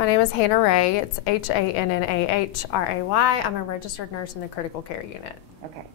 My name is Hannah Ray. It's H A N N A H R A Y. I'm a registered nurse in the critical care unit. Okay.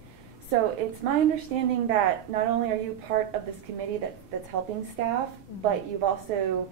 So it's my understanding that not only are you part of this committee that, that's helping staff, but you've also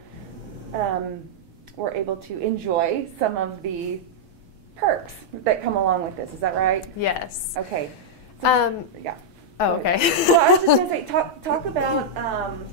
um, were able to enjoy some of the perks that come along with this. Is that right? Yes. Okay. So, Um, yeah. oh, okay. well, I was just gonna say, talk talk about um,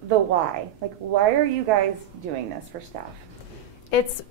the why. Like, why are you guys doing this for staff? It's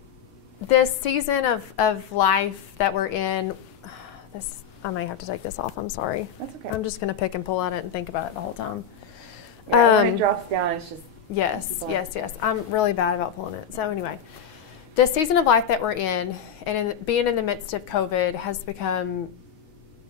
this season of, of life that we're in. This I might have to take this off. I'm sorry. That's okay. I'm just gonna pick and pull at it and think about it the whole time. yeah, when um, it drops down, it's just Yes, yes, yes. I'm really bad about pulling it. So anyway, the season of life that we're in, and in, being in the midst of COVID, has become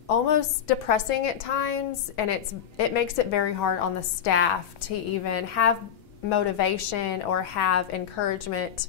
almost depressing at times, and it's it makes it very hard on the staff to even have motivation or have encouragement.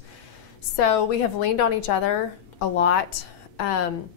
So we have leaned on each other a lot, um,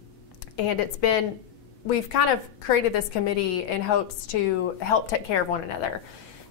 and it's been we've kind of created this committee in hopes to help take care of one another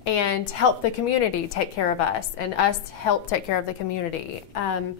and help the community take care of us and us help take care of the community. Um,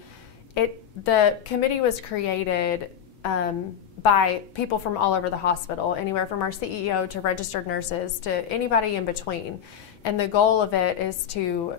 it the committee was created um, by people from all over the hospital, anywhere from our CEO to registered nurses to anybody in between, and the goal of it is to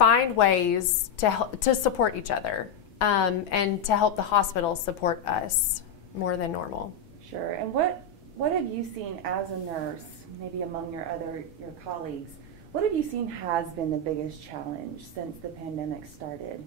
find ways to help, to support each other um, and to help the hospital support us more than normal. Sure. And what what have you seen as a nurse, maybe among your other your colleagues? What have you seen has been the biggest challenge since the pandemic started?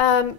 Um,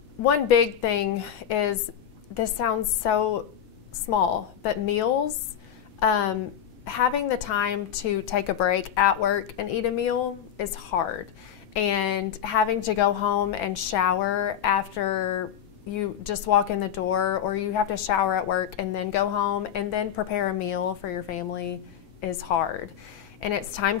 one big thing is this sounds so small, but meals. Um, having the time to take a break at work and eat a meal is hard. And having to go home and shower after you just walk in the door, or you have to shower at work and then go home and then prepare a meal for your family is hard. And it's time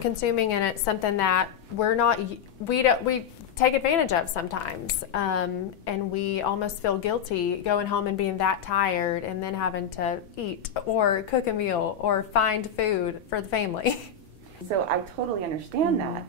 consuming, and it's something that we're not, we don't, we take advantage of sometimes. Um, and we almost feel guilty going home and being that tired and then having to eat or cook a meal or find food for the family. So I totally understand that.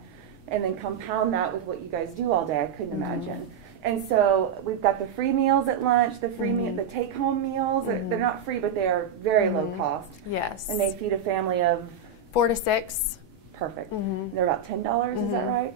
And then compound that with what you guys do all day. I couldn't imagine. And so we've got the free meals at lunch, the free meal, the take home meals. They're- They're not free, but they are very low cost. yes. And they feed a family of Four to six. perfect. Mhm. They're about ten dollars. Is that Mhm. right?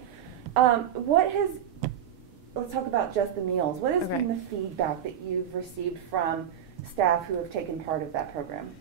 Um, what has? Let's talk about just the meals. What has Okay. been the feedback that you've received from staff who have taken part of that program?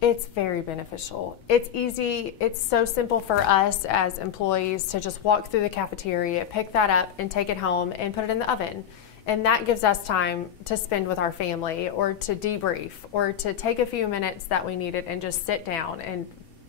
It's very beneficial. It's easy. It's so simple for us as employees to just walk through the cafeteria, pick that up, and take it home and put it in the oven. And that gives us time to spend with our family or to debrief or to take a few minutes that we needed and just sit down and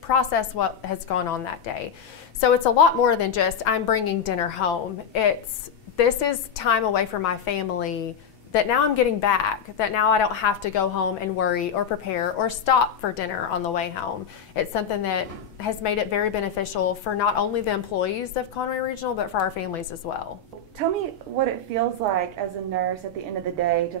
process what has gone on that day. So it's a lot more than just I'm bringing dinner home. It's this is time away from my family that now I'm getting back, that now I don't have to go home and worry or prepare or stop for dinner on the way home. It's something that has made it very beneficial for not only the employees of Conway Regional, but for our families as well. Tell me what it feels like as a nurse at the end of the day to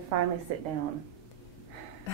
finally sit down.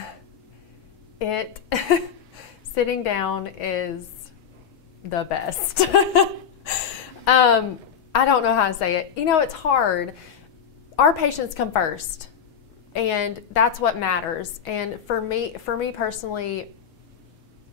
It, sitting down is the best. um, I don't know how to say it. You know, it's hard. Our patients come first, and that's what matters. And for me, for me personally,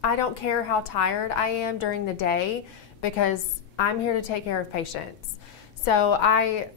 I don't care how tired I am during the day because I'm here to take care of patients. So I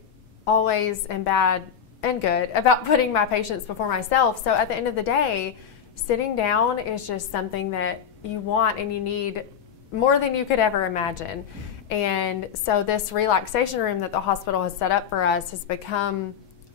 always am bad and good about putting my patients before myself. So at the end of the day, sitting down is just something that you want and you need more than you could ever imagine. And so this relaxation room that the hospital has set up for us has become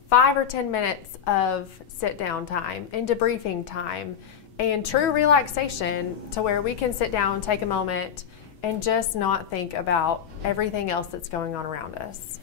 five or 10 minutes of sit down time and debriefing time and true relaxation to where we can sit down, take a moment, and just not think about everything else that's going on around us.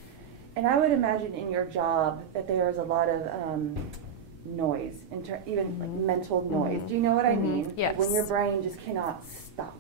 And I would imagine in your job that there is a lot of um, noise, even like mental noise. Do you know what I Mhm. mean? Yes. When your brain just cannot stop.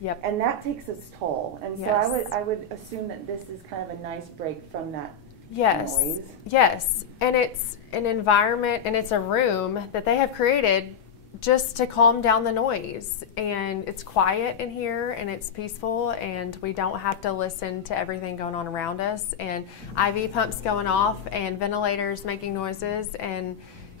Yep. And that takes its toll. And so I would I would assume that this is kind of a nice break from that Yes. noise. Yes. And it's an environment and it's a room that they have created just to calm down the noise. And it's quiet in here and it's peaceful, and we don't have to listen to everything going on around us. And IV pumps going off, and ventilators making noises, and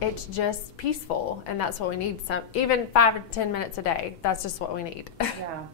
it's just peaceful. And that's what we need. some even five or 10 minutes a day, that's just what we need. Yeah.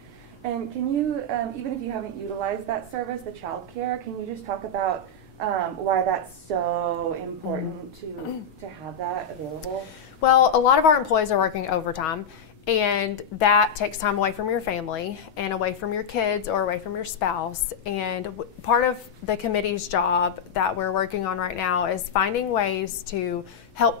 And can you, um, even if you haven't utilized that service, the child care, can you just talk about um, why that's so important to, to have that available? Well, a lot of our employees are working overtime, and that takes time away from your family and away from your kids or away from your spouse. And part of the committee's job that we're working on right now is finding ways to help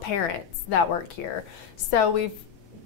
parents that work here. So we've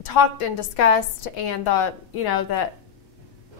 talked and discussed, and the you know the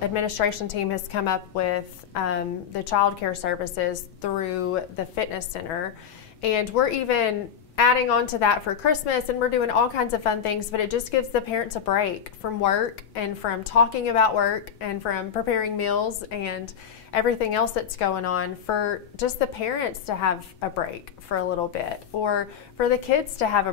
administration team has come up with um, the child care services through the fitness center. And we're even adding on to that for Christmas and we're doing all kinds of fun things, but it just gives the parents a break from work and from talking about work and from preparing meals and everything else that's going on for just the parents to have a break for a little bit or for the kids to have a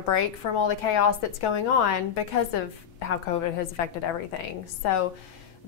break from all the chaos that's going on because of how COVID has affected everything. So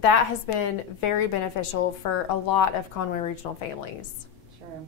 that has been very beneficial for a lot of Conway regional families. Sure.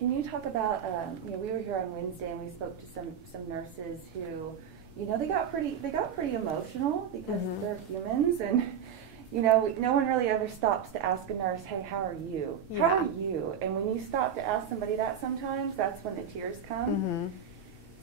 Can you talk about, um, you know, we were here on Wednesday and we spoke to some, some nurses who, you know, they got pretty, they got pretty emotional because Mhm. they're humans and, you know, no one really ever stops to ask a nurse, hey, how are you? How are you? And when you stop to ask somebody that sometimes, that's when the tears come. Mm-hmm.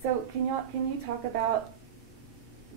So can you, can you talk about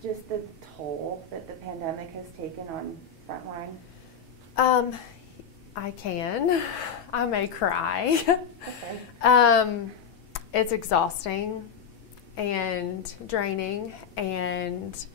just the toll that the pandemic has taken on frontline? Um, I can. I may cry. Okay. um, it's exhausting and draining, and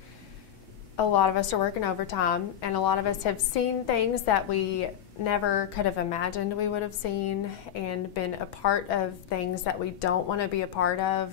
a lot of us are working overtime, and a lot of us have seen things that we never could have imagined we would have seen, and been a part of things that we don't want to be a part of,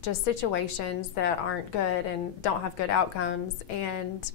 just situations that aren't good and don't have good outcomes. And,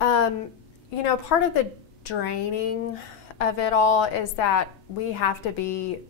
um, you know, part of the draining of it all is that we have to be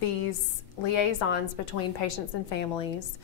these liaisons between patients and families,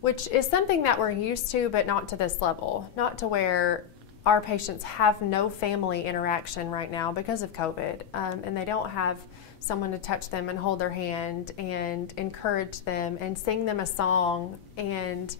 which is something that we're used to, but not to this level, not to where our patients have no family interaction right now because of COVID, um, and they don't have someone to touch them and hold their hand and encourage them and sing them a song. And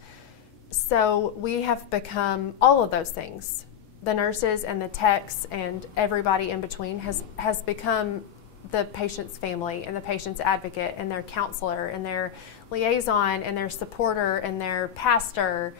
so we have become all of those things. The nurses and the techs and everybody in between has, has become the patient's family and the patient's advocate and their counselor and their liaison and their supporter and their pastor.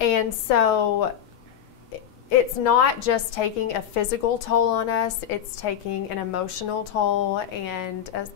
And so it's not just taking a physical toll on us, it's taking an emotional toll and a,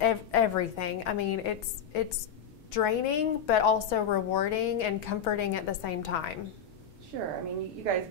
ev- everything. I mean, it's it's draining but also rewarding and comforting at the same time. Sure. I mean, you, you guys,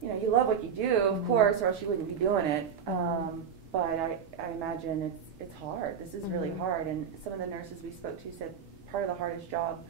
you know, you love what you do, of Mhm. course, or else you wouldn't be doing it. Um, but I, I imagine it's it's hard. This is really Mhm. hard. And some of the nurses we spoke to said part of the hardest job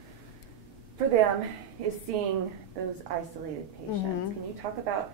for them is seeing those isolated patients. Mhm. Can you talk about,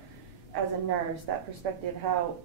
as a nurse, that perspective, how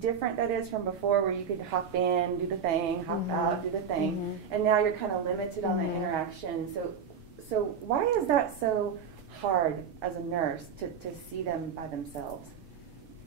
different that is from before, where you could hop in, do the thing, hop Mhm. out, do the thing, Mhm. and now you're kind of limited on the Mhm. interaction. So, so why is that so hard as a nurse to, to see them by themselves?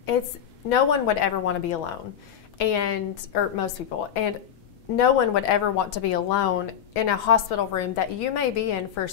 it's no one would ever want to be alone and or most people and no one would ever want to be alone in a hospital room that you may be in for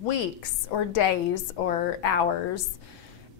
weeks or days or hours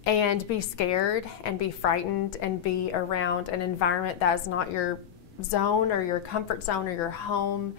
and be scared and be frightened and be around an environment that is not your zone or your comfort zone or your home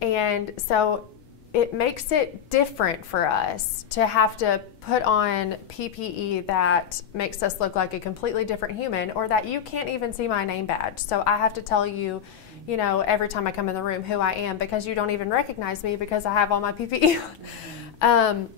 and so it makes it different for us to have to put on PPE that makes us look like a completely different human or that you can't even see my name badge. So I have to tell you, you know, every time I come in the room who I am because you don't even recognize me because I have all my PPE. um,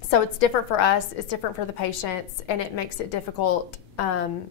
so it's different for us, it's different for the patients, and it makes it difficult um,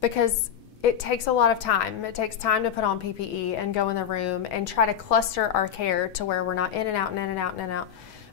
because it takes a lot of time. It takes time to put on PPE and go in the room and try to cluster our care to where we're not in and out and in and out and in and out.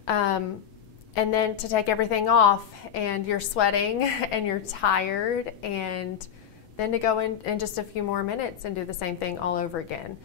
Um, and then to take everything off and you're sweating and you're tired and then to go in in just a few more minutes and do the same thing all over again.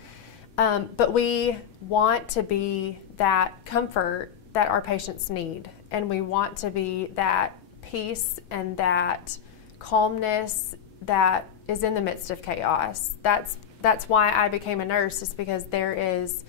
Um, but we want to be that comfort that our patients need. And we want to be that peace and that calmness that is in the midst of chaos. That's that's why I became a nurse is because there is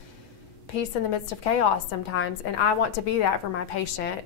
peace in the midst of chaos sometimes and I want to be that for my patient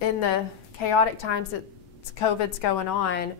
in the chaotic times that COVID's going on.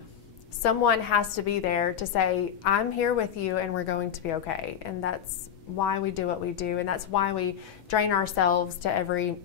Someone has to be there to say, I'm here with you and we're going to be okay. And that's why we do what we do. And that's why we drain ourselves to every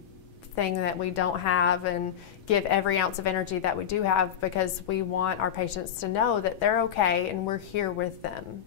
thing that we don't have and give every ounce of energy that we do have because we want our patients to know that they're okay and we're here with them.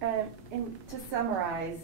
Right. Um, and to summarize,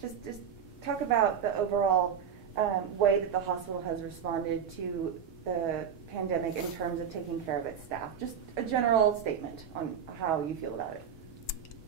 just just talk about the overall um, way that the hospital has responded to the pandemic in terms of taking care of its staff. Just a general statement on how you feel about it.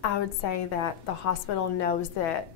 I would say that the hospital knows that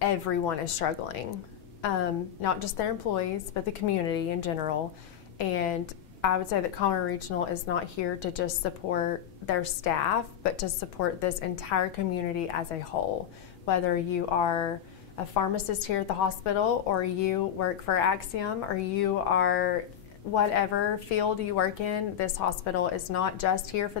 everyone is struggling um, not just their employees, but the community in general. And I would say that Conway Regional is not here to just support their staff, but to support this entire community as a whole. Whether you are a pharmacist here at the hospital, or you work for Acxiom, or you are whatever field you work in, this hospital is not just here for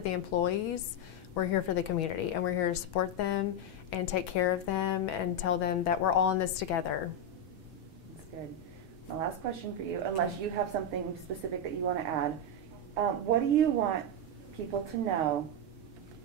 the employees. We're here for the community, and we're here to support them and take care of them and tell them that we're all in this together good. My last question for you, unless you have something specific that you want to add, um, what do you want people to know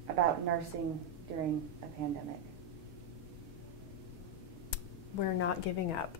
about nursing during a pandemic? We're not giving up.